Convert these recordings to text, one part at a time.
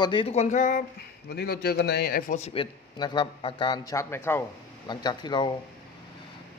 วัสดีทุกคนครับ วันนี้เราเจอกันใน iPhone 11 นะครับ อาการชาร์จไม่เข้า หลังจากที่เรา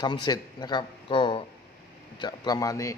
ทำเสร็จนะครับ ก็จะประมาณนี้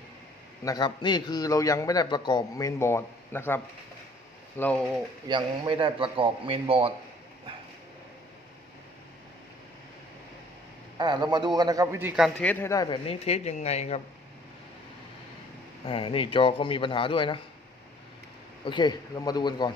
นะครับ นี่คือเรายังไม่ได้ประกอบเมนบอร์ดนะครับ เรายังไม่ได้ประกอบเมนบอร์ดอ่าเรามาดูกันนะครับ วิธีการเทสให้ได้แบบนี้เทสยังไงครับอ่านี่จอเขามีปัญหาด้วยนะ โอเค เรามาดูกันก่อน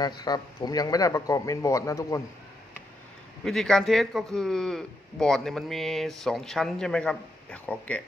นะครับ ผมยังไม่ได้ประกอบเมนบอร์ดนะทุกคน วิธีการเทสก็คือบอร์ดเนี่ยมันมีสองชั้นใช่ไหมครับขอแกะ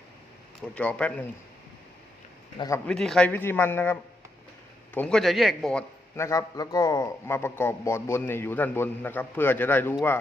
ตัวจอแป๊บหนึ่งนะครับ วิธีใครวิธีมันนะครับ ผมก็จะแยกบอร์ดนะครับ แล้วก็มาประกอบบอร์ดบนเนี่ยอยู่ด้านบนนะครับ เพื่อจะได้รู้ว่า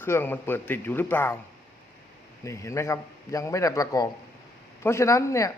เครื่องมันเปิดติดอยู่หรือเปล่า นี่เห็นไหมครับ ยังไม่ได้ประกอบ เพราะฉะนั้นเนี่ย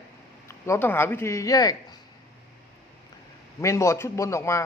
เราต้องหาวิธีแยก เมนบอร์ดชุดบนออกมา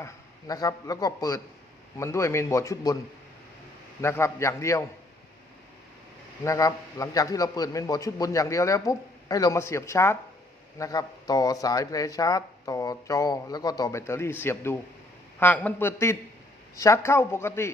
นะครับ แล้วก็เปิดมันด้วยเมนบอร์ดชุดบนนะครับ อย่างเดียวนะครับ หลังจากที่เราเปิดเมนบอร์ดชุดบนอย่างเดียวแล้วปุ๊บให้เรามาเสียบชาร์จนะครับ ต่อสายเพลชาร์จ ต่อจอ แล้วก็ต่อแบตเตอรี่เสียบดู หากมันเปิดติดชาร์จเข้าปกติ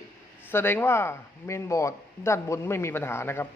แสดงว่าเมนบอร์ดด้านบนไม่มีปัญหานะครับ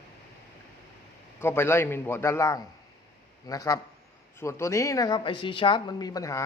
ก็ไปไล่เมนบอร์ดด้านล่างนะครับ ส่วนตัวนี้นะครับ IC ชาร์จมันมีปัญหา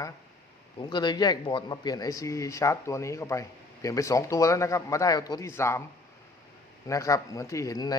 ผมก็เลยแยกบอร์ดมาเปลี่ยน IC ชาร์จตัวนี้เข้าไป เปลี่ยนไป 2 ตัวแล้วนะครับ มาได้เอาตัวที่ 3 นะครับ เหมือนที่เห็นใน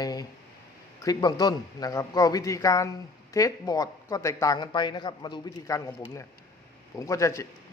คลิปเบื้องต้นนะครับ ก็วิธีการเทสบอร์ดก็แตกต่างกันไปนะครับ มาดูวิธีการของผมเนี่ย ผมก็จะ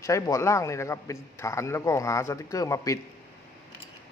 ใช้บอร์ดล่างเลยนะครับ เป็นฐานแล้วก็หาสติกเกอร์มาปิด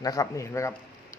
นะครับ นี่เห็นไหมครับ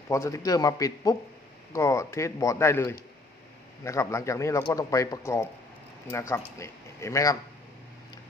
พอสติกเกอร์มาปิดปุ๊บ ก็เทสบอร์ดได้เลยนะครับ หลังจากนี้เราก็ต้องไปประกอบนะครับนี่เห็นไหมครับ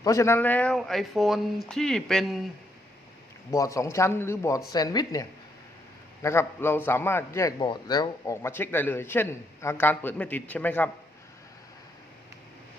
เพราะฉะนั้นแล้ว iPhone ที่เป็นบอร์ด 2 ชั้น หรือบอร์ดแซนด์วิชเนี่ยนะครับเราสามารถแยกบอร์ดแล้วออกมาเช็คได้เลย เช่น อาการเปิดไม่ติดใช่ไหมครับ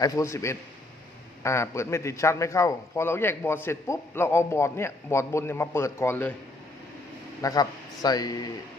iPhone 11อ่าเปิดไม่ติดชาร์จไม่เข้า พอเราแยกบอร์ดเสร็จปุ๊บ เราเอาบอร์ดเนี่ยบอร์ดบนเนี่ยมาเปิดก่อนเลยนะครับ ใส่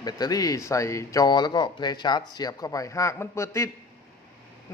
แบตเตอรี่ใส่จอแล้วก็เพลย์ชาร์จเสียบเข้าไป หากมันเปิดติด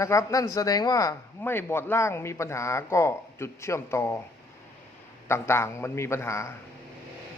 นะครับ นั่นแสดงว่าไม่บอดล่างมีปัญหาก็จุดเชื่อมต่อต่างๆ มันมีปัญหา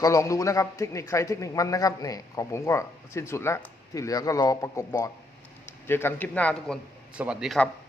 ก็ลองดูนะครับ เทคนิคใครเทคนิคมันนะครับนี่ของผมก็สิ้นสุดแล้วที่เหลือก็รอประกบบอร์ดเจอกันคลิปหน้าทุกคนสวัสดีครับ